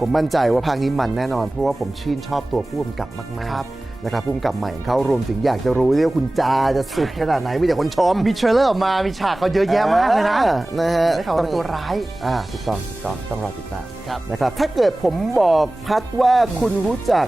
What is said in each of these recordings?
ผมมั่นใจว่าภาคนี้มันแน่นอน เพราะว่าผมชื่นชอบตัวผู้กำกับมากครับๆนะครับผู้กำกับใหม่ของเขารวมถึงอยากจะรู้ด้วยว่าคุณจาจะสุดขนาดไหนมีแต่คนชม มีเทรลเลอร์ออกมา มีฉากเขาเยอะแยะมากเลยนะอ่านะฮะได้ข่าวว่าเป็นตัวร้ายอ่าถูกต้องถูกต้องต้องรอติดตามครับนะครับถ้าเกิดผมบอกพัดว่าคุณรู้จัก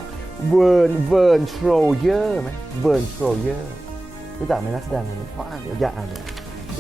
เวิร์นเวิร์นโทรเยอร์ไหมเวิร์นโทรเยอร์รู้จักไหมนักแสดงคนนี้เพราะอ่านเดี๋ยวอย่าอ่านเลย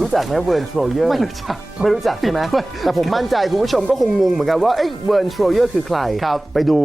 รู้จักไหมเวิร์นโทรเยอร์ไม่รู้จัก ไม่รู้จักใช่ไหมด้วยแต่ผมมั่นใจคุณผู้ชมก็คงงงเหมือนกันว่าเอ้ยเวิร์นโทรเยอร์คือใครครับไปดู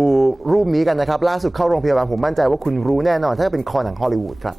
รูปนี้กันนะครับ ล่าสุดเข้าโรงพยาบาลผมมั่นใจว่าคุณรู้แน่นอน ถ้าเป็นคอหนังฮอลลีวูดครับ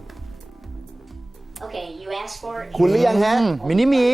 Okay, you asked for. คุณหรือยังฮะอืมมินิมี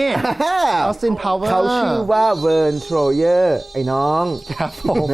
Austin Power เขาชื่อว่าเวิร์นโทรเยอร์ไอ้น้อง ครับผม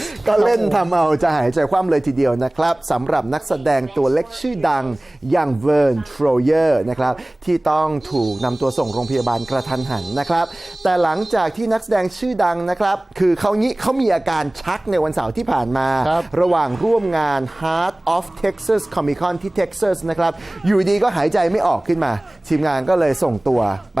ก็เล่นทำเอาจะหายใจคว่ำเลยทีเดียวนะครับสำหรับนักแสดงตัวเล็กชื่อดังอย่างเวิร์นโทรเยอร์นะครับ ที่ต้องถูกนำตัวส่งโรงพยาบาลกระทันหันนะครับ แต่หลังจากที่นักแสดงชื่อดังนะครับ คือเขางี้เขามีอาการชักในวันเสาร์ที่ผ่านมา ครับ ระหว่างร่วมงาน Heart of Texas Comic Con ที่ Texas นะครับ อยู่ดีก็หายใจไม่ออกขึ้นมาทีมงานก็เลยส่งตัวไป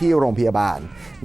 ที่โรงพยาบาล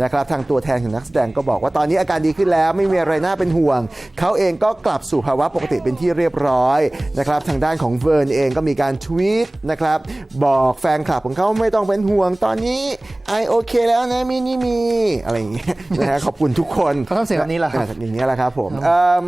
นะครับทางตัวแทนของนักแสดงก็บอกว่าตอนนี้อาการดีขึ้นแล้วไม่มีอะไรน่าเป็นห่วง เขาเองก็กลับสู่ภาวะปกติเป็นที่เรียบร้อยนะครับทางด้านของเวิร์นเองก็มีการทวีตนะครับบอกแฟนคลับของเขาไม่ต้องเป็นห่วงตอนนี้ไอโอเคแล้วนะมินิมีอะไรอย่างเงี้ยนะฮะขอบคุณทุกคนเขาทำเสียงแบบนี้เหรอครับอย่างนี้ยแหละครับผมเอิ่ม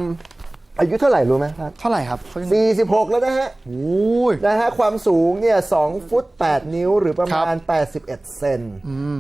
อายุเท่าไหร่รู้ไหมครับเท่าไหร่ครับเขายัง46 แล้วนะฮะ โอ้ย นะฮะความสูงเนี่ย2ฟุต 8 นิ้วหรือประมาณ 81 เซน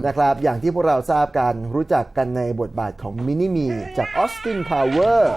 นะครับอย่างที่พวกเราทราบกันรู้จักกันในบทบาทของมินิมีจากออสตินพาวเวอร์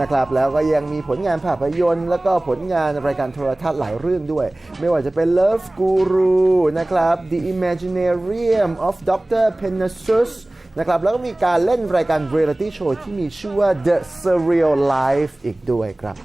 นะครับแล้วก็ยังมีผลงานภาพยนตร์ แล้วก็ผลงานรายการโทรทัศน์หลายเรื่องด้วย ไม่ว่าจะเป็น Love Guru นะครับ The Imaginarium of Dr. Penasus นะครับแล้วก็มีการเล่นรายการเรียลิตี้โชว์ที่มีชื่อว่า The Surreal Life อีกด้วยครับ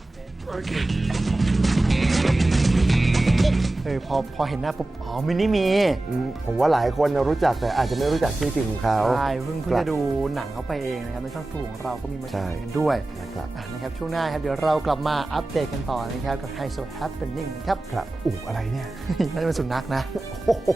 เออพอพอเห็นหน้าปุ๊บ อ๋อมินิมี อืมผมว่าหลายคนรู้จักแต่อาจจะไม่รู้จักชื่อจริงของเขา ใช่เพิ่งเพิ่งครับจะดูหนังเขาไปเองนะครับ ในช่องทูของเราก็มีมาใช่ฉายกันด้วยนะครับ อะนะครับ ช่วงหน้าครับ เดี๋ยวเรากลับมาอัปเดตกันต่อนะครับ กับไฮโซ Happening นะครับ ครับ อู๋อะไรเนี่ย น่าจะเป็นสุนัขนะ โอ้โห